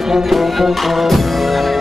Oh, oh, oh,